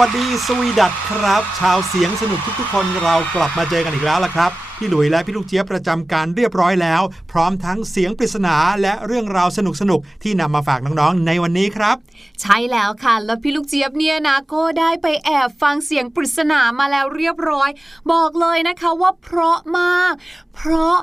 วัสดีสวีดัตครับ ชาวเสียงสนุกทุกๆ คนเรากลับมาเจอกันอีกแล้วล่ะครับ พี่หลุยและพี่ลูกเจี๊ยบประจำการเรียบร้อยแล้ว พร้อมทั้งเสียงปริศนาและเรื่องราวสนุกๆที่นำมาฝากน้องๆในวันนี้ครับ ใช่แล้วค่ะแล้วพี่ลูกเจี๊ยบเนี่ยนะก็ได้ไปแอบฟังเสียงปริศนามาแล้วเรียบร้อย บอกเลยนะคะว่าเพราะมาก เพราะ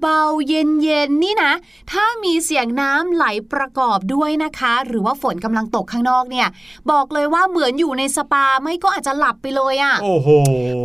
เบาๆเย็นๆนี่นะ ถ้ามีเสียงน้ำไหลประกอบด้วยนะคะ หรือว่าฝนกำลังตกข้างนอกเนี่ยบอกเลยว่าเหมือนอยู่ในสปาไม่ก็อาจจะหลับไปเลยอะ่ะโอ้โห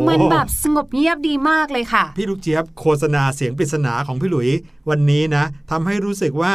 มันแบบสงบเงียบดีมากเลยค่ะ พี่ลูกเจี๊ยบโฆษณาเสียงปริศนาของพี่หลุยวันนี้นะทำให้รู้สึกว่า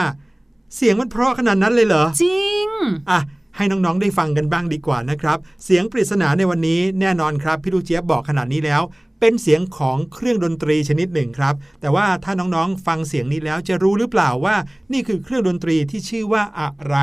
เสียงมันเพราะขนาดนั้นเลยเหรอ จริง อะให้น้องๆได้ฟังกันบ้างดีกว่านะครับ เสียงปริศนาในวันนี้แน่นอนครับพี่ลูกเจี๊ยบบอกขนาดนี้แล้ว เป็นเสียงของเครื่องดนตรีชนิดหนึ่งครับ แต่ว่าถ้าน้องๆ ฟังเสียงนี้แล้วจะรู้หรือเปล่าว่า นี่คือเครื่องดนตรีที่ชื่อว่าอะไร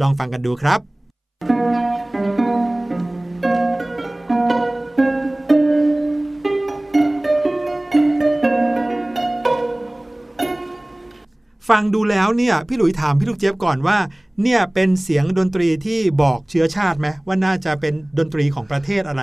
ลองฟังกันดูครับ ฟังดูแล้วเนี่ยพี่หลุยถามพี่ลูกเจี๊ยบก่อนว่า เนี่ยเป็นเสียงดนตรีที่บอกเชื้อชาติไหมว่าน่าจะเป็นดนตรีของประเทศอะไร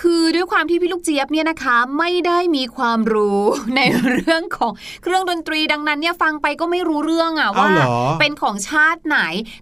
คือด้วยความที่พี่ลูกเจี๊ยบเนี่ยนะคะไม่ได้มีความรู้ในเรื่องของเครื่องดนตรีดังนั้นเนี่ยฟังไปก็ไม่รู้เรื่องอะเอาว่าเหรอเป็นของชาติไหน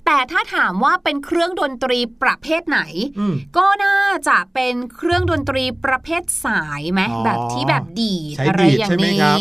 แต่ถ้าถามว่าเป็นเครื่องดนตรีประเภทไหนอืมก็น่าจะเป็นเครื่องดนตรีประเภทสายไหมอ๋อแบบที่แบบดีดใช้อะไรดีดอย่างใช่ไหมนี้ครับ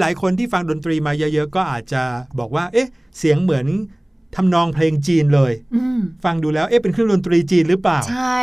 หลาย ๆ คนที่ฟังดนตรีมาเยอะ ๆ ก็อาจจะบอกว่า เอ๊ะ เสียงเหมือน ทำนองเพลงจีนเลยอืมฟังดูแล้วเอ๊ะเป็นเครื่องดนตรีจีนหรือเปล่า ใช่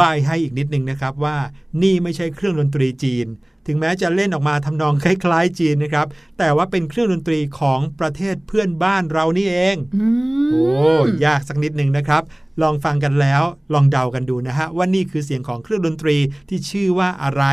บายให้อีกนิดนึงนะครับว่านี่ไม่ใช่เครื่องดนตรีจีน ถึงแม้จะเล่นออกมาทำนองคล้าย ๆ จีนนะครับ แต่ว่าเป็นเครื่องดนตรีของประเทศเพื่อนบ้านเรานี่เองอืมโอ้ยากสักนิดหนึ่งนะครับ ลองฟังกันแล้วลองเดากันดูนะฮะว่านี่คือเสียงของเครื่องดนตรีที่ชื่อว่าอะไร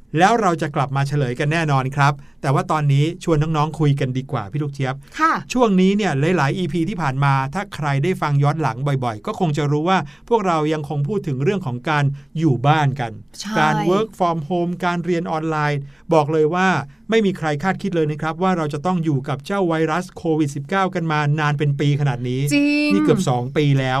แล้วเราจะกลับมาเฉลยกันแน่นอนครับแต่ว่าตอนนี้ชวนน้องๆคุยกันดีกว่าพี่ลูกเจี๊ยบค่ะ ช่วงนี้เนี่ยหลายๆ EP ที่ผ่านมา ถ้าใครได้ฟังย้อนหลังบ่อยๆ ก็คงจะรู้ว่าพวกเรายังคงพูดถึงเรื่องของการอยู่บ้านกันใช่การ work from home การเรียนออนไลน์ บอกเลยว่าไม่มีใครคาดคิดเลยนะครับ ว่าเราจะต้องอยู่กับเจ้าไวรัสโควิด -19 กันมานานเป็นปีขนาดนี้จริงนี่เกือบ 2 ปีแล้ว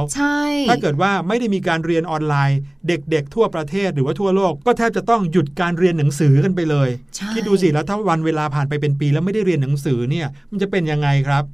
ใช่ ถ้าเกิดว่าไม่ได้มีการเรียนออนไลน์ เด็กๆ ทั่วประเทศหรือว่าทั่วโลก ก็แทบจะต้องหยุดการเรียนหนังสือกันไปเลยใช่คิดดูสิแล้วถ้าวันเวลาผ่านไปเป็นปีแล้วไม่ได้เรียนหนังสือเนี่ยมันจะเป็นยังไงครับ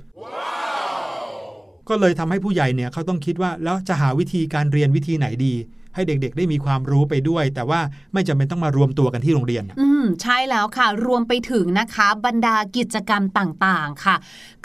ก็เลยทำให้ผู้ใหญ่เนี่ยเขาต้องคิดว่าแล้วจะหาวิธีการเรียนวิธีไหนดี ให้เด็กๆ ได้มีความรู้ไปด้วย แต่ว่าไม่จำเป็นต้องมารวมตัวกันที่โรงเรียน อืมใช่แล้วค่ะ รวมไปถึงนะคะ บรรดากิจกรรมต่างๆค่ะ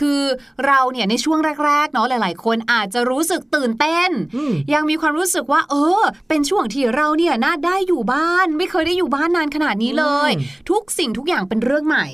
คือเราเนี่ยในช่วงแรกๆเนาะหลาย ๆ คนอาจจะรู้สึกตื่นเต้นอืมยังมีความรู้สึกว่า เออ เป็นช่วงที่เราเนี่ยน่าได้อยู่บ้าน ไม่เคยได้อยู่บ้านนานขนาดนี้เลยอืมทุกสิ่งทุกอย่างเป็นเรื่องใหม่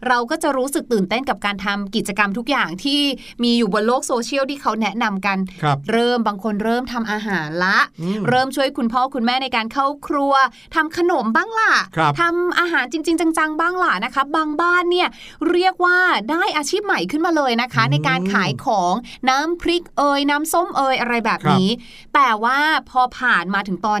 เราก็จะรู้สึกตื่นเต้นกับการทำกิจกรรมทุกอย่างที่มีอยู่บนโลกโซเชียลที่เขาแนะนำกันครับเริ่มบางคนเริ่มทำอาหารละอืมเริ่มช่วยคุณพ่อคุณแม่ในการเข้าครัวทำขนมบ้างล่ะครับทำอาหารจริง ๆ จัง ๆ บ้างล่ะนะคะบางบ้านเนี่ยเรียกว่าได้อาชีพใหม่ขึ้นมาเลยนะคะอืมในการขายของน้ำพริกเอยน้ำส้มเอยอะไรแบบนี้ แต่ว่าพอผ่านมาถึงตอน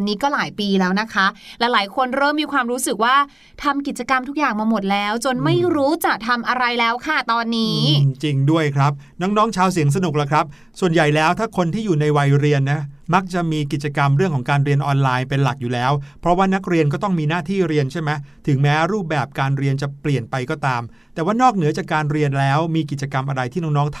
นี้ก็หลายปีแล้วนะคะและหลายคนเริ่มมีความรู้สึกว่าทำกิจกรรมทุกอย่างมาหมดแล้ว จนไม่รู้จะทำอะไรแล้วค่ะตอนนี้อืมจริงด้วยครับ น้องๆชาวเสียงสนุกละครับ ส่วนใหญ่แล้วถ้าคนที่อยู่ในวัยเรียนนะ มักจะมีกิจกรรมเรื่องของการเรียนออนไลน์เป็นหลักอยู่แล้ว เพราะว่านักเรียนก็ต้องมีหน้าที่เรียนใช่ไหมถึงแม้รูปแบบการเรียนจะเปลี่ยนไปก็ตาม แต่ว่านอกเหนือจากการเรียนแล้ว มีกิจกรรมอะไรที่น้องๆท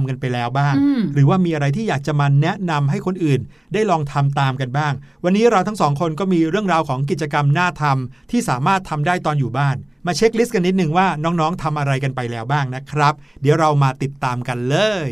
ำกันไปแล้วบ้างอืมหรือว่ามีอะไรที่อยากจะมาแนะนำให้คนอื่น ได้ลองทำตามกันบ้าง วันนี้เราทั้งสองคนก็มีเรื่องราวของกิจกรรมน่าทำที่สามารถทำได้ตอนอยู่บ้าน มาเช็คลิสต์กันนิดนึงว่าน้องๆทำอะไรกันไปแล้วบ้างนะครับ เดี๋ยวเรามาติดตามกันเลย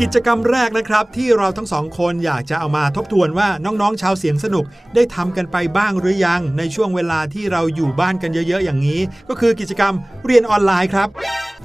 กิจกรรมแรกนะครับที่เราทั้งสองคนอยากจะเอามาทบทวนว่าน้องๆชาวเสียงสนุกได้ทำกันไปบ้างหรือยังในช่วงเวลาที่เราอยู่บ้านกันเยอะ ๆ อย่างนี้ ก็คือกิจกรรมเรียนออนไลน์ครับ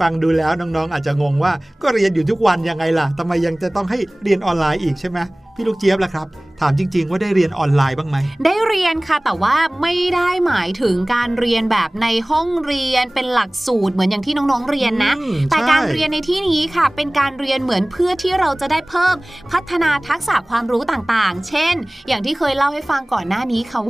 ฟังดูแล้วน้องๆอาจจะงงว่าก็เรียนอยู่ทุกวันยังไงล่ะทำไมยังจะต้องให้เรียนออนไลน์อีกใช่ไหม พี่ลูกเจี๊ยบล่ะครับ ถามจริง ๆ ว่าได้เรียนออนไลน์บ้างไหม ได้เรียนค่ะ แต่ว่าไม่ได้หมายถึงการเรียนแบบในห้องเรียนเป็นหลักสูตรเหมือนอย่างที่น้องๆเรียนนะอืมแต่ใช่การเรียนในที่นี้ค่ะ เป็นการเรียนเหมือนเพื่อที่เราจะได้เพิ่มพัฒนาทักษะความรู้ต่างๆ เช่น อย่างที่เคยเล่าให้ฟังก่อนหน้านี้ค่ะ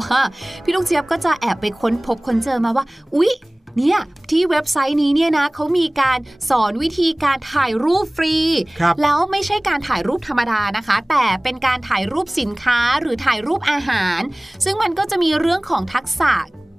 ว่า พี่ลูกเจี๊ยบก็จะแอบไปค้นพบค้นเจอมาว่า อุ๊ย เนี่ยที่เว็บไซต์นี้เนี่ยนะเขามีการสอนวิธีการถ่ายรูปฟรีครับแล้วไม่ใช่การถ่ายรูปธรรมดานะคะ แต่เป็นการถ่ายรูปสินค้าหรือถ่ายรูปอาหาร ซึ่งมันก็จะมีเรื่องของทักษะ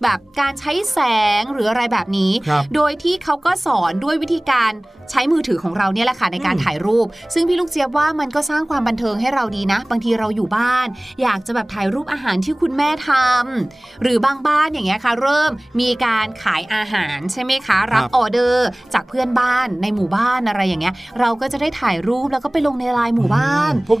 แบบการใช้แสงหรืออะไรแบบนี้ครับโดยที่เขาก็สอนด้วยวิธีการใช้มือถือของเราเนี่ยแหละค่ะในการอืมถ่ายรูป ซึ่งพี่ลูกเจี๊ยบว่ามันก็สร้างความบันเทิงให้เราดีนะ บางทีเราอยู่บ้าน อยากจะแบบถ่ายรูปอาหารที่คุณแม่ทำหรือบางบ้านอย่างเงี้ยค่ะ เริ่มมีการขายอาหารใช่ไหมคะรับครับออเดอร์ จากเพื่อนบ้านในหมู่บ้านอะไรอย่างเงี้ย เราก็จะได้ถ่ายรูปแล้วก็ไปลงในไลน์หมู่บ้านอืมพวก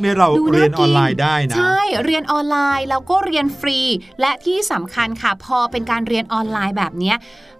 นี้เราดูเรียนน่าอกิอนไลน์ได้นะใช่เรียนออนไลน์แล้วก็เรียนฟรี และที่สำคัญค่ะพอเป็นการเรียนออนไลน์แบบเนี้ย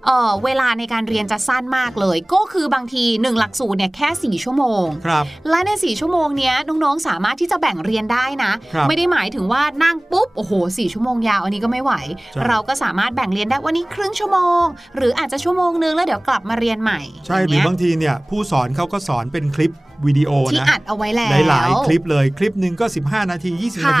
เอ่อเวลาในการเรียนจะสั้นมากเลย ก็คือบางที 1 หลักสูตรเนี่ยแค่ 4 ชั่วโมงครับและใน 4 ชั่วโมงเนี้ยน้องๆ สามารถที่จะแบ่งเรียนได้นะครับไม่ได้หมายถึงว่านั่งปุ๊บ โอ้โห4ชั่วโมงยาวอันนี้ก็ไม่ไหวใช่เราก็สามารถแบ่งเรียนได้วันนี้ครึ่งชั่วโมง หรืออาจจะชั่วโมงนึงแล้วเดี๋ยวกลับมาเรียนใหม่ ใช่ย่หรือเงี้ยบางทีเนี่ยผู้สอนเขาก็สอนเป็นคลิป วิดีโอที่นะอัดเอาไว้แล้วหลายๆคลิปเลยคลิปหนึ่งก็ 15 นาที 20ค่ะนา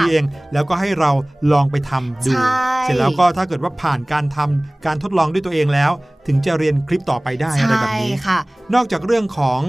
ทีเอง แล้วก็ให้เราลองไปทำดูใช่เสร็จแล้วก็ถ้าเกิดว่าผ่านการทำการทดลองด้วยตัวเองแล้ว ถึงจะเรียนคลิปต่อไปได้อะไรแบบนี้ใช่ค่ะนอกจากเรื่องของ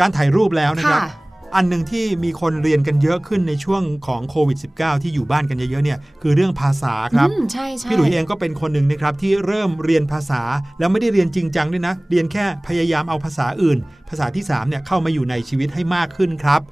การถ่ายรูปแล้วนะครับค่ะ อันหนึ่งที่มีคนเรียนกันเยอะขึ้นในช่วงของโควิด -19 ที่อยู่บ้านกันเยอะๆเนี่ยคือเรื่องภาษาครับอืมใช่ใช่พี่หลุยเองก็เป็นคนหนึ่งนะครับที่เริ่มเรียนภาษาแล้วไม่ได้เรียนจริงจังด้วยนะ เรียนแค่พยายามเอาภาษาอื่น ภาษาที่3เนี่ยเข้ามาอยู่ในชีวิตให้มากขึ้นครับ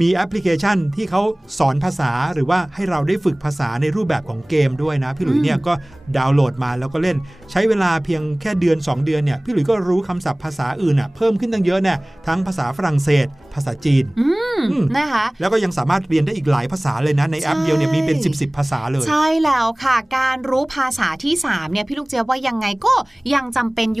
มีแอปพลิเคชันที่เขาสอนภาษาหรือว่าให้เราได้ฝึกภาษาในรูปแบบของเกมด้วยนะ พี่หลุยเนี่ยก็ดาวน์โหลดมาแล้วก็เล่น ใช้เวลาเพียงแค่เดือน 2 เดือนเนี่ยพี่หลุยก็รู้คำศัพท์ภาษาอื่นอะเพิ่มขึ้นตั้งเยอะเนี่ยทั้งภาษาฝรั่งเศสภาษาจีนอืมอืมนะคะแล้วก็ยังสามารถเรียนได้อีกหลายภาษาเลยนะ ในแอปเดียวเนี่ยมีเป็น 10บสภาษาเลย ใช่แล้วค่ะ การรู้ภาษาที่ 3เนี่ยพี่ลูกเจี๊ยบว่ายังไงก็ยังจำเป็นอ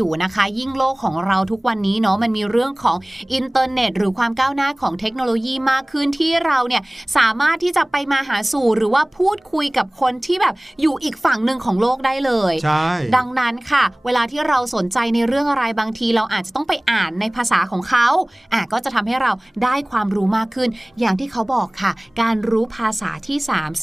ยู่นะคะ ยิ่งโลกของเราทุกวันนี้เนาะมันมีเรื่องของอินเทอร์เน็ต หรือความก้าวหน้าของเทคโนโลยีมากขึ้นที่เราเนี่ยสามารถที่จะไปมาหาสู่หรือว่าพูดคุยกับคนที่แบบอยู่อีกฝั่งหนึ่งของโลกได้เลยใช่ดังนั้นค่ะ เวลาที่เราสนใจในเรื่องอะไรบางที เราอาจจะต้องไปอ่านในภาษาของเขาอะก็จะทำให้เราได้ความรู้มากขึ้น อย่างที่เขาบอกค่ะ การรู้ภาษาที่ 3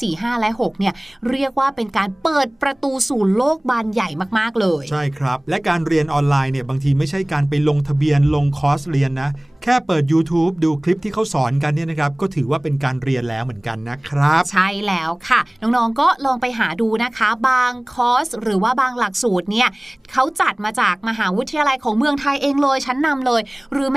4 5 และ 6 เนี่ย เรียกว่าเป็นการเปิดประตูสู่โลกบานใหญ่มาก ๆ เลย ใช่ครับ และการเรียนออนไลน์เนี่ยบางทีไม่ใช่การไปลงทะเบียนลงคอร์สเรียนนะ ค่เปิด YouTube ดูคลิปที่เขาสอนกันเนี่ยนะครับ ก็ถือว่าเป็นการเรียนแล้วเหมือนกันนะครับ ใช่แล้วค่ะ น้องๆ ก็ลองไปหาดูนะคะ บางคอร์สหรือว่าบางหลักสูตรเนี่ยเขาจัดมาจากมหาวิทยาลัยของเมืองไทยเองเลยชั้นนำเลย หรือแ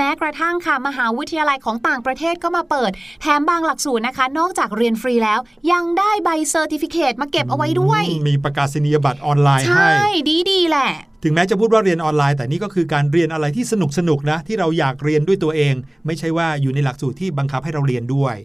ม้กระทั่งค่ะมหาวิทยาลัยของต่างประเทศก็มาเปิด แถมบางหลักสูตรนะคะ นอกจากเรียนฟรีแล้ว ยังได้ใบ certificate มาเก็บเอาไว้ด้วยอืมมีประกาศนียบัตรออนไลน์ใช่ให้ดีดีๆแหละ ถึงแม้จะพูดว่าเรียนออนไลน์แต่นี่ก็คือการเรียนอะไรที่สนุกสนุกๆนะที่เราอยากเรียนด้วยตัวเอง ไม่ใช่ว่าอยู่ในหลักสูตรที่บังคับให้เราเรียนด้วย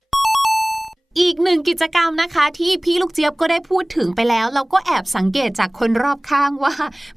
อีกหนึ่งกิจกรรมนะคะ ที่พี่ลูกเจี๊ยบก็ได้พูดถึงไปแล้ว เราก็แอบสังเกตจากคนรอบข้างว่า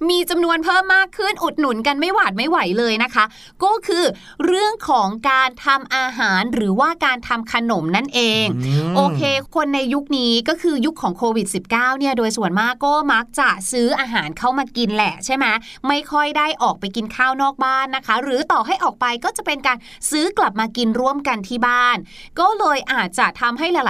มีจำนวนเพิ่มมากขึ้นอุดหนุนกันไม่หวาดไม่ไหวเลยนะคะ ก็คือเรื่องของการทำอาหารหรือว่าการทำขนมนั่นเองอืมโอเค คนในยุคนี้ก็คือยุคของโควิด -19 เนี่ยโดยส่วนมากก็มักจะซื้ออาหารเข้ามากินแหละใช่ไหมไม่ค่อยได้ออกไปกินข้าวนอกบ้านนะคะ หรือต่อให้ออกไปก็จะเป็นการซื้อกลับมากินร่วมกันที่บ้าน ก็เลยอาจจะทำให้หลาย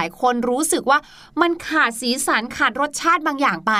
ๆคนรู้สึกว่ามันขาดสีสันขาดรสชาติบางอย่างไป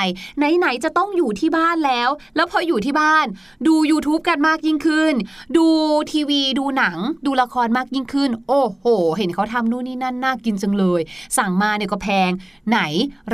ไหนๆจะต้องอยู่ที่บ้านแล้ว แล้วพออยู่ที่บ้าน ดู YouTube กันมากยิ่งขึ้น ดูทีวีดูหนัง ดูละครมากยิ่งขึ้น โอ้โห เห็นเขาทำนู่นนี่นั่นน่ากินจังเลย สั่งมาเนี่ยก็แพง ไหน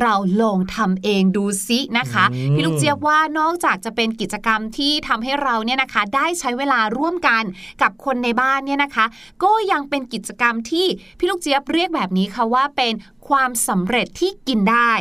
เราลองทำเองดูซินะคะอืมพี่ลูกเจี๊ยบว่านอกจากจะเป็นกิจกรรมที่ทำให้เราเนี่ยนะคะ ได้ใช้เวลาร่วมกันกับคนในบ้านเนี่ยนะคะ ก็ยังเป็นกิจกรรมที่พี่ลูกเจี๊ยบเรียกแบบนี้ค่ะว่าเป็นความสำเร็จที่กินได้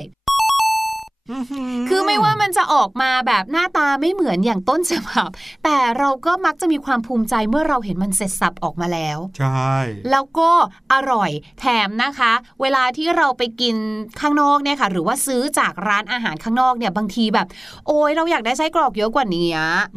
คือไม่ว่ามันจะออกมาแบบหน้าตาไม่เหมือนอย่างต้นฉบับ แต่เราก็มักจะมีความภูมิใจเมื่อเราเห็นมันเสร็จสับออกมาแล้ว ใช่ แล้วก็อร่อยแถมนะคะ เวลาที่เราไปกินข้างนอกเนี่ยค่ะ หรือว่าซื้อจากร้านอาหารข้างนอกเนี่ยบางทีแบบ โอ้ยเราอยากได้ไส้กรอกเยอะกว่านี้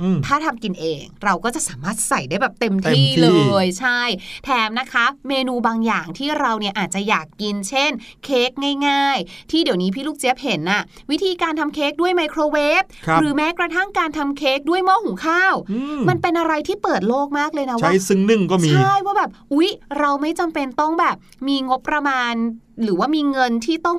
อืมถ้าทำกินเอง เราก็จะสามารถใส่ได้แบบเต็มเต็มที่ที่เลยใช่ แถมนะคะ เมนูบางอย่างที่เราเนี่ยอาจจะอยากกินเช่น เค้กง่าย ๆ ที่เดี๋ยวนี้พี่ลูกเจี๊ยบเห็นน่ะวิธีการทำเค้กด้วยไมโครเวฟครับหรือแม้กระทั่งการทำเค้กด้วยหม้อหุงข้าวอืมมันเป็นอะไรที่เปิดโลกมากเลยนะใช้ว่าซึ่งนึ่งก็มีใช่ว่าแบบอุ๊ย เราไม่จำเป็นต้องแบบมีงบประมาณหรือว่ามีเงินที่ต้อง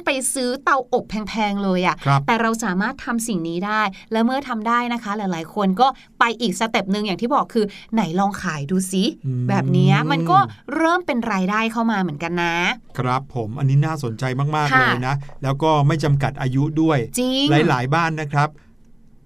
ไปซื้อเตาอบแพงๆเลยอะครับแต่เราสามารถทำสิ่งนี้ได้ และเมื่อทำได้นะคะ หลายๆ คนก็ไปอีก step หนึ่งอย่างที่บอกคือ ไหนลองขายดูซิอืมแบบเนี้ยมันก็เริ่มเป็นรายได้เข้ามาเหมือนกันนะ ครับผมอันนี้น่าสนใจมากๆค่ะเลยนะ แล้วก็ไม่จำกัดอายุด้วยจริงหลายๆ บ้านนะครับ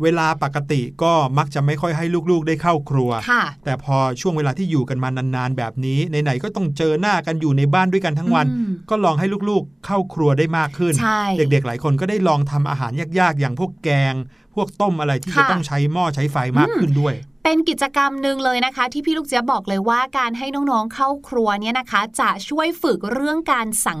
เวลาปกติก็มักจะไม่ค่อยให้ลูกๆได้เข้าครัวค่ะแต่พอช่วงเวลาที่อยู่กันมานานๆแบบนี้ไหนๆก็ต้องเจอหน้ากันอยู่ในบ้านด้วยกันทั้งวันอืมก็ลองให้ลูกๆเข้าครัวได้มากขึ้นใช่เด็กๆหลายคนก็ได้ลองทำอาหารยากๆ อย่างพวกแกง พวกต้มอะไรที่ค่ะจะต้องใช้หม้อใช้ไฟมากขึ้นด้วย เป็นกิจกรรมหนึ่งเลยนะคะ ที่พี่ลูกเจี๊ยบบอกเลยว่าการให้น้องๆเข้าครัวเนี่ยนะคะ จะช่วยฝึกเรื่องการสัง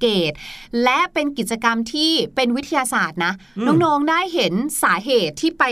เกต และเป็นกิจกรรมที่เป็นวิทยาศาสตร์นะอืมน้องๆได้เห็นสาเหตุที่ไป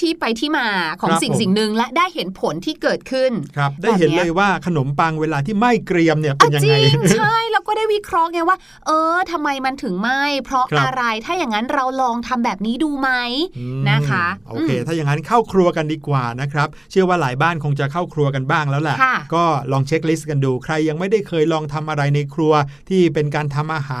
ที่ไปที่มาของครับสิ่งผมสิ่งหนึ่งและได้เห็นผลที่เกิดขึ้นครับได้เห็นแบบเนี้เลยยว่าขนมปังเวลาที่ไหม้เกรียมเนี่ยเป็นยังจไงริงใช่แล้วก็ได้วิเคราะห์ไงว่า เออทำไมมันถึงไหมเพราะครับอะไรถ้าอย่างนั้นเราลองทำแบบนี้ดูไหมอืมนะคะโอเคอืมถ้าอย่างนั้นเข้าครัวกันดีกว่านะครับเชื่อว่าหลายบ้านคงจะเข้าครัวกันบ้างแล้วแหละค่ะก็ลองเช็คลิสต์กันดูใครยังไม่ได้เคยลองทำอะไรในครัว ที่เป็นการทำอาหา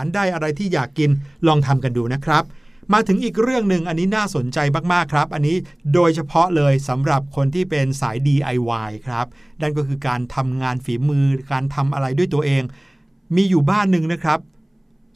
รได้อะไรที่อยากกินลองทำกันดูนะครับมาถึงอีกเรื่องหนึ่งอันนี้น่าสนใจมาก ๆ ครับ อันนี้โดยเฉพาะเลยสำหรับคนที่เป็นสาย DIY ครับนั่นก็คือการทำงานฝีมือการทำอะไรด้วยตัวเอง มีอยู่บ้านหนึ่งนะครับ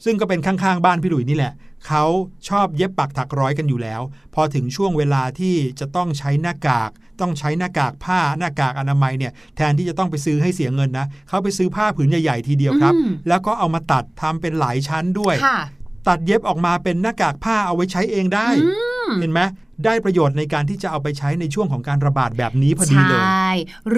ซึ่งก็เป็นข้างๆ บ้านพี่หลุยนี่แหละ เขาชอบเย็บปักถักร้อยกันอยู่แล้ว พอถึงช่วงเวลาที่จะต้องใช้หน้ากาก ต้องใช้หน้ากากผ้าหน้ากากอนามัยเนี่ยแทนที่จะต้องไปซื้อให้เสียเงินนะเขาไปซื้อผ้าผืนใหญ่ๆทีเดียวครับอืมแล้วก็เอามาตัดทำเป็นหลายชั้นด้วยค่ะตัดเย็บออกมาเป็นหน้ากากผ้าเอาไว้ใช้เองได้อืมเห็นไหมได้ประโยชน์ในการที่จะเอาไปใช้ในช่วงของการระบาดแบบนี้พอดีเลยใช่ห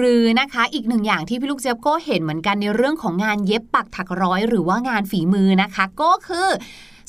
รือนะคะอีกหนึ่งอย่างที่พี่ลูกเจี๊ยบก็เห็นเหมือนกันในเรื่องของงานเย็บปักถักร้อย หรือว่างานฝีมือนะคะ ก็คือ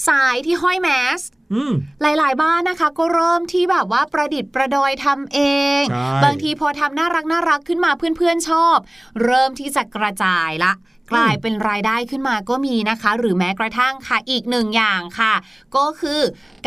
สายที่ห้อยแมสอืม หลาย ๆ บ้านนะคะ ก็เริ่มที่แบบว่าประดิษฐ์ประดอยทำเองใช่บางทีพอทำน่ารักน่ารักขึ้นมาเพื่อน ๆ ชอบ เริ่มที่จะกระจายละ กลายเป็นรายได้ขึ้นมาก็มีนะคะ หรือแม้กระทั่งค่ะอีกหนึ่งอย่างค่ะ ก็คือ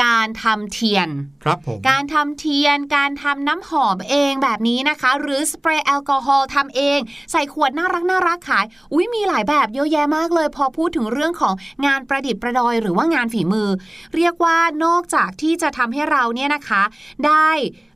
การทำเทียนครับผมการทำเทียน การทำน้ำหอมเองแบบนี้นะคะ หรือสเปรย์แอลกอฮอล์ทำเอง ใส่ขวดน่ารักน่ารักขายอุ้ยมีหลายแบบเยอะแยะมากเลย พอพูดถึงเรื่องของงานประดิษฐ์ประดอยหรือว่างานฝีมือ เรียกว่านอกจากที่จะทำให้เราเนี่ยนะคะ ได้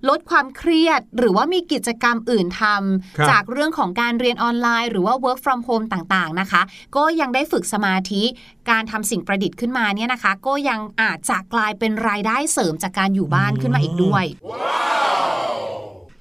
ลดความเครียด หรือว่ามีกิจกรรมอื่นทครับำจากเรื่องของการเรียนออนไลน์ หรือว่า work from home ต่างๆนะคะ ก็ยังได้ฝึกสมาธิการทำสิ่งประดิษฐ์ขึ้นมาเนี่ยนะคะ ก็ยังอาจจะกลายเป็นรายได้เสริมจากการอยู่บ้านขึ้นมาอีกด้วย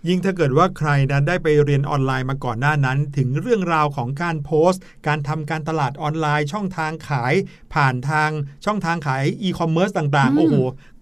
ยิ่งถ้าเกิดว่าใครนั้นได้ไปเรียนออนไลน์มาก่อนหน้านั้น ถึงเรื่องราวของการโพสต์ การทำการตลาดออนไลน์ช่องทางขาย ผ่านทางช่องทางขายอีคอมเมิร์ซต่างอืมๆโอ้โห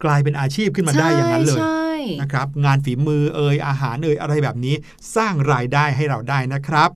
กลายเป็นอาชีพขึ้นมาได้อย่างนั้นเลยใช่นะครับงานฝีมือเอ่ยอาหารเอ่ยอะไรแบบนี้ สร้างรายได้ให้เราได้นะครับ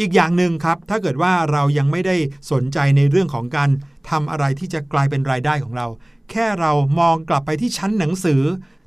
อีกอย่างหนึ่งครับ ถ้าเกิดว่าเรายังไม่ได้สนใจในเรื่องของการทำอะไรที่จะกลายเป็นรายได้ของเรา แค่เรามองกลับไปที่ชั้นหนังสือ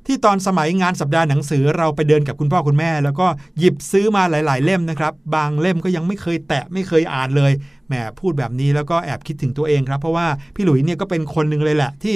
ที่ตอนสมัยงานสัปดาห์หนังสือเราไปเดินกับคุณพ่อคุณแม่ แล้วก็หยิบซื้อมาหลาย ๆ เล่มนะครับ บางเล่มก็ยังไม่เคยแตะไม่เคยอ่านเลยแหมพูดแบบนี้แล้วก็แอบคิดถึงตัวเองครับ เพราะว่าพี่หลุยเนี่ยก็เป็นคนหนึ่งเลยแหละ ที่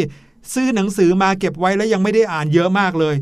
ซื้อหนังสือมาเก็บไว้แล้วยังไม่ได้อ่านเยอะมากเลย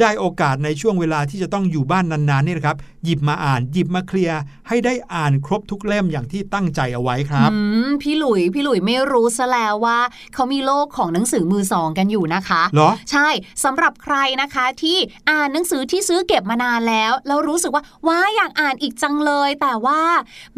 ได้โอกาสในช่วงเวลาที่จะต้องอยู่บ้านนานๆนี่นะครับหยิบมาอ่านหยิบมาเคลียร์ให้ได้อ่านครบทุกเล่มอย่างที่ตั้งใจเอาไว้ครับอืมพี่หลุยพี่หลุยไม่รู้ซะแล้วว่าเขามีโลกของหนังสือมือสองกันอยู่นะคะเหรอใช่สำหรับใครนะคะที่อ่านหนังสือที่ซื้อเก็บมานานแล้วแล้วรู้สึกว่าว้าอยากอ่านอีกจังเลย แต่ว่า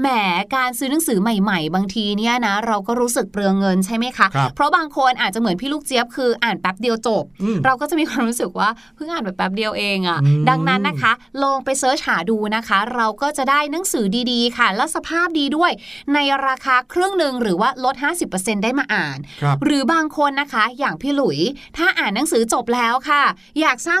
แหมการซื้อหนังสือใหม่ ๆ บางทีเนี่ยนะ เราก็รู้สึกเปลืองเงินใช่ไหมคะครับเพราะบางคนอาจจะเหมือนพี่ลูกเจี๊ยบคืออ่านแป๊บเดียวจบอืมเราก็จะมีความรู้สึกว่าเพิ่งอ่านแบบแป๊บเดียวเองอะอืมดังนั้นนะคะ ลองไปเซิร์ชหาดูนะคะ เราก็จะได้หนังสือดีๆ ค่ะ และสภาพดีด้วย ในราคาครึ่งหนึ่งหรือว่าลด 50%ได้มาอ่านครับหรือบางคนนะคะอย่างพี่หลุย ถ้าอ่านหนังสือจบแล้วค่ะ อยากสร้าง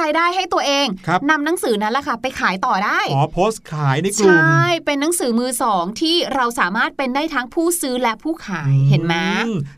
รายได้ให้ตัวเองครับนำหนังสือนั้นแหละค่ะ ไปขายต่อได้อ๋อโพสต์ขายในกใชลุ่ม่เป็นหนังสือมือสองที่เราสามารถเป็นได้ทั้งผู้ซื้อและผู้ขายเห็นไหม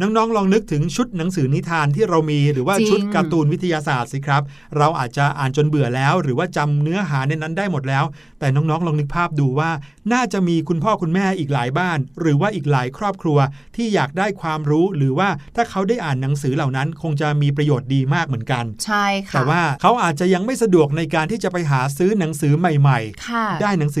อืน้องๆลองนึกถึงชุดหนังสือนิทานที่เรามีหรือว่าจริงชุดการ์ตูนวิทยาศาสตร์สิครับ เราอาจจะอ่านจนเบื่อแล้ว หรือว่าจำเนื้อหาในนั้นได้หมดแล้วแต่น้องๆลองนึกภาพดูว่า น่าจะมีคุณพ่อคุณแม่อีกหลายบ้าน หรือว่าอีกหลายครอบครัวที่อยากได้ความรู้หรือว่าถ้าเขาได้อ่านหนังสือเหล่านั้น คงจะมีประโยชน์ดีมากเหมือนกัน ใช่ค่ะแต่ว่าเขาอาจจะยังไม่สะดวกในการที่จะไปหาซื้อหนังสือใหม่ๆค่ะได้หนังสื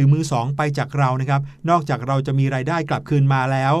อมือสองไปจากเรานะครับ นอกจากเราจะมีรายได้กลับคืนมาแล้ว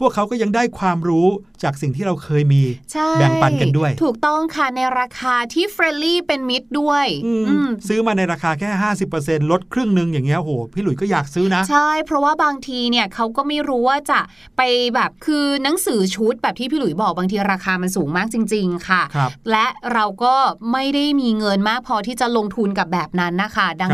พวกเขาก็ยังได้ความรู้จากสิ่งที่เราเคยมีใช่แบ่งปันกันด้วย ถูกต้องค่ะ ในราคาที่เฟรนลี่เป็นมิตรด้วยอืมอืมซื้อมาในราคาแค่ 50%ลดครึ่งหนึ่งอย่างเงี้ยโอ้โหพี่หลุยส์ก็อยากซื้อนะ ใช่ เพราะว่าบางทีเนี่ยเขาก็ไม่รู้ว่าจะไปแบบคือหนังสือชุดแบบที่พี่หลุยบอกบางทีราคามันสูงมากจริง ๆ ค่ะครับและเราก็ไม่ได้มีเงินมากพอที่จะลงทุนกับแบบนั้นนะคะ ดัง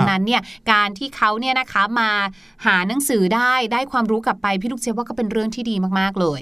นั้นเนี่ยการที่เขาเนี่ยนะคะมาหาหนังสือได้ได้ความรู้กลับไปพี่ลูกเจี๊ยบว่าก็เป็นเรื่องที่ดีมากๆ เลย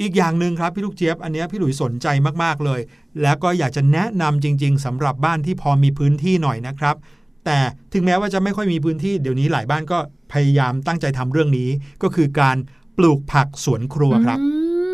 อีกอย่างหนึ่งครับพี่ลูกเจี๊ยบอันเนี้ยพี่หลุยสนใจมากๆเลย แล้วก็อยากจะแนะนำจริง ๆสำหรับบ้านที่พอมีพื้นที่หน่อยนะครับ แต่ถึงแม้ว่าจะไม่ค่อยมีพื้นที่เดี๋ยวนี้หลายบ้านก็พยายามตั้งใจทำเรื่องนี้ ก็คือการปลูกผักสวนครัวครับอื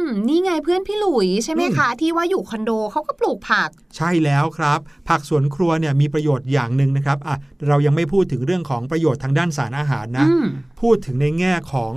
มนี่ไงเพื่อนพี่หลุยใช่ไหมคะ ที่ว่าอยู่คอนโดเขาก็ปลูกผัก ใช่แล้วครับ ผักสวนครัวเนี่ยมีประโยชน์อย่างหนึ่งนะครับอะเรายังไม่พูดถึงเรื่องของประโยชน์ทางด้านสารอาหารนะอืมพูดถึงในแง่ของ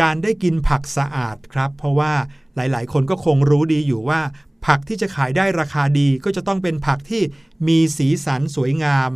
การได้กินผักสะอาดครับ เพราะว่าหลายๆ คนก็คงรู้ดีอยู่ว่า ผักที่จะขายได้ราคาดีก็จะต้องเป็นผักที่มีสีสันสวยงาม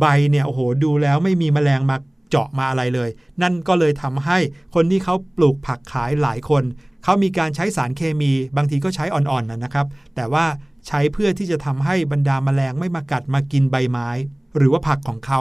ใบเนี่ยโอ้โหดูแล้วไม่มีแมลงมาเจาะมาอะไรเลย นั่นก็เลยทำให้คนที่เขาปลูกผักขายหลายคนเขามีการใช้สารเคมี บางทีก็ใช้อ่อนๆนะนะครับ แต่ว่าใช้เพื่อที่จะทำให้บรรดาแมลงไม่มากัดมากินใบไม้ หรือว่าผักของเขา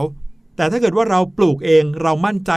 แต่ถ้าเกิดว่าเราปลูกเองเรามั่นใจ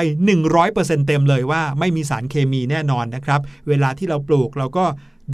100%เต็มเลยว่าไม่มีสารเคมีแน่นอนนะครับ เวลาที่เราปลูกเราก็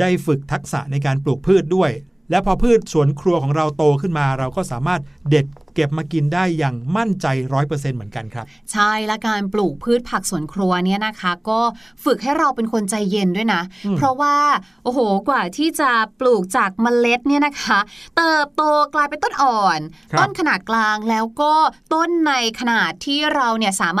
ได้ฝึกทักษะในการปลูกพืชด้วย และพอพืชสวนครัวของเราโตขึ้นมา เราก็สามารถเด็ด เก็บมากินได้อย่างมั่นใจ 100%เหมือนกันครับ ใช่และการปลูกพืชผักสวนครัวเนี่ยนะคะ ก็ฝึกให้เราเป็นคนใจเย็นด้วยนะอืมเพราะว่าโอ้โหกว่าที่จะปลูกจากเมล็ดเนี่ยนะคะ เติบโตกลายเป็นต้นอ่อนครับต้นขนาดกลางแล้วก็ต้นในขนาดที่เราเนี่ยสาม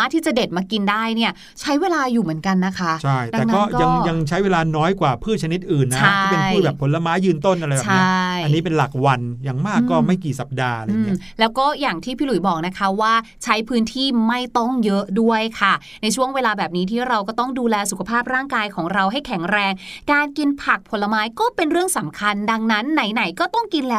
ารถที่จะเด็ดมากินได้เนี่ยใช้เวลาอยู่เหมือนกันนะคะใช่แต่ดังนั้นก็ก็ยังยังใช้เวลาน้อยกว่าพืชชนิดอื่นนะใช่ที่เป็นพืชแบบผลไม้ยืนต้นอะไรแบบใช่เนี้ยอันนี้เป็นหลักวันอย่างมากก็อืมไม่กี่สัปดาห์อะไรอืมเงี้ยแล้วก็อย่างที่พี่หลุยบอกนะคะว่าใช้พื้นที่ไม่ต้องเยอะด้วยค่ะ ในช่วงเวลาแบบนี้ที่เราก็ต้องดูแลสุขภาพร่างกายของเราให้แข็งแรง การกินผักผลไม้ก็เป็นเรื่องสำคัญดังนั้นไหนๆก็ต้องกินแล้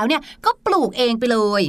วเนี่ยก็ปลูกเองไปเลย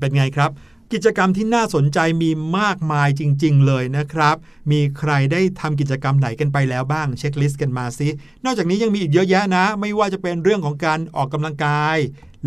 เป็นไงครับ กิจกรรมที่น่าสนใจมีมากมายจริง ๆ เลยนะครับ มีใครได้ทำกิจกรรมไหนกันไปแล้วบ้างเช็คลิสต์กันมาสิ นอกจากนี้ยังมีอีกเยอะแยะนะ ไม่ว่าจะเป็นเรื่องของการออกกำลังกาย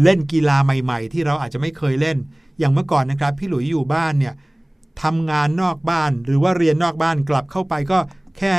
เล่นกีฬาใหม่ ๆ ที่เราอาจจะไม่เคยเล่น อย่างเมื่อก่อนนะครับ พี่หลุยอยู่บ้านเนี่ยทำงานนอกบ้านหรือว่าเรียนนอกบ้านกลับเข้าไปก็แค่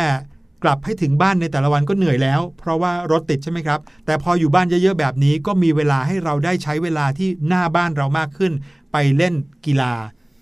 กลับให้ถึงบ้านในแต่ละวันก็เหนื่อยแล้ว เพราะว่ารถติดใช่ไหมครับ แต่พออยู่บ้านเยอะๆแบบนี้ก็มีเวลาให้เราได้ใช้เวลาที่หน้าบ้านเรามากขึ้นไปเล่นกีฬา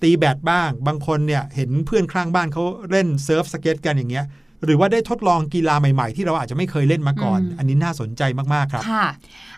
ตีแบดบ้าง บางคนเนี่ยเห็นเพื่อนข้างบ้านเขาเล่นเซิร์ฟสเก็ตกันอย่างเงี้ยหรือว่าได้ทดลองกีฬาใหม่ๆ ที่เราอาจจะไม่เคยเล่นมาก่อนอืมอันนี้น่าสนใจมากๆครับ ค่ะ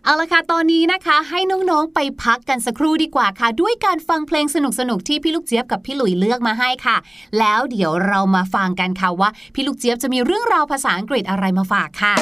เอาละค่ะ ตอนนี้นะคะ ให้น้องๆ ไปพักกันสักครู่ดีกว่าค่ะ ด้วยการฟังเพลงสนุกๆ ที่พี่ลูกเจี๊ยบกับพี่หลุยเลือกมาให้ค่ะ แล้วเดี๋ยวเรามาฟังกันค่ะว่า พี่ลูกเจี๊ยบจะมีเรื่องราวภาษาอังกฤษอะไรมาฝากค่ะ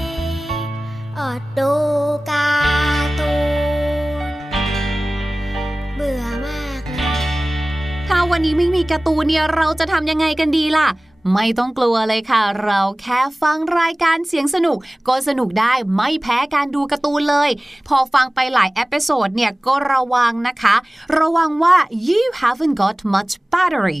เนี่ยเราจะทำยังไงกันดีล่ะ ไม่ต้องกลัวเลยค่ะ เราแค่ฟังรายการเสียงสนุก ก็สนุกได้ไม่แพ้การดูการ์ตูนเลย พอฟังไปหลาย episode เนี่ยก็ระวังนะคะ ระวังว่า you haven't got much battery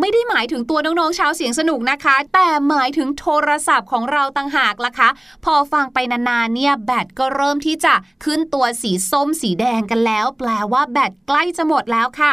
ไม่ได้หมายถึงตัวน้องๆชาวเสียงสนุกนะคะ แต่หมายถึงโทรศัพท์ของเราต่างหากล่ะคะ พอฟังไปนานๆเนี่ยแบตก็เริ่มที่จะขึ้นตัวสีส้มสีแดงกันแล้ว แปลว่าแบตใกล้จะหมดแล้วค่ะ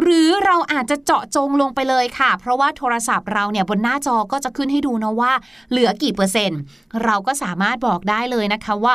หรือเราอาจจะเจาะจงลงไปเลยค่ะ เพราะว่าโทรศัพท์เราเนี่ยบนหน้าจอก็จะขึ้นให้ดูนะว่า เหลือกี่เปอร์เซ็นต์ เราก็สามารถบอกได้เลยนะคะว่า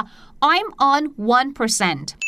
I'm on 1%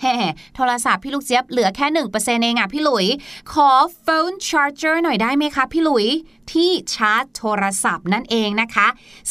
แฮ่โทรศัพท์พี่ลูกเจี๊ยบเหลือแค่ 1%เองอะพี่หลุย ขอ phone charger หน่อยได้ไหมคะพี่หลุย ที่ชาร์จโทรศัพท์นั่นเองนะคะ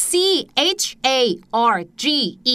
C H A R G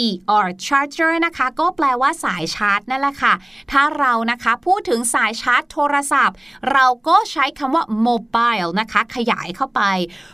E R charger นะคะ ก็แปลว่าสายชาร์จนั่นแหละค่ะ ถ้าเรานะคะพูดถึงสายชาร์จโทรศัพท์ เราก็ใช้คำว่า mobile นะคะ ขยายเข้าไป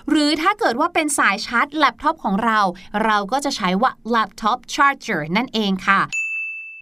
หรือถ้าเกิดว่าเป็นสายชาร์จแล็ปท็อปของเรา เราก็จะใช้ว่า laptop charger นั่นเองค่ะ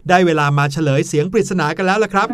ได้เวลามาเฉลยเสียงปริศนากันแล้วล่ะครับ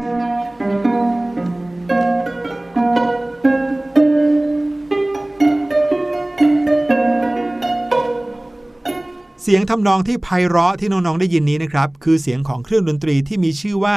เสียงทำนองที่ไพเราะที่น้องๆได้ยินนี้นะครับ คือเสียงของเครื่องดนตรีที่มีชื่อว่า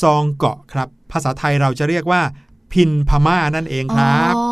ซองเกาะครับ ภาษาไทยเราจะเรียกว่า พินพม่านั่นเองครับอ๋อ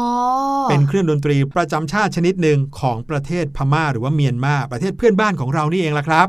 เป็นเครื่องดนตรีประจำชาติชนิดหนึ่งของประเทศพม่าหรือว่าเมียนมาประเทศเพื่อนบ้านของเรานี่เองล่ะครับ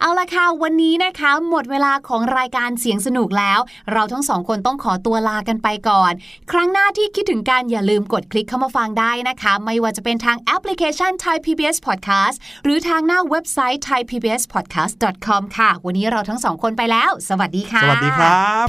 เอาละค่ะ วันนี้นะคะ หมดเวลาของรายการเสียงสนุกแล้ว เราทั้งสองคนต้องขอตัวลากันไปก่อน ครั้งหน้าที่คิดถึงการอย่าลืมกดคลิกเข้ามาฟังได้นะคะ ไม่ว่าจะเป็นทางแอปพลิเคชัน Thai PBS Podcast หรือทางหน้าเว็บไซต์ thaipbspodcast.com ค่ะ วันนี้เราทั้งสองคนไปแล้ว สวัสดีค่ะ สวัสดีครับ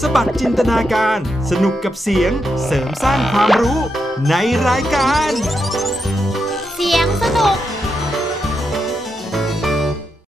สบัดจินตนาการ สนุกกับเสียง เสริมสร้างความรู้ในรายการ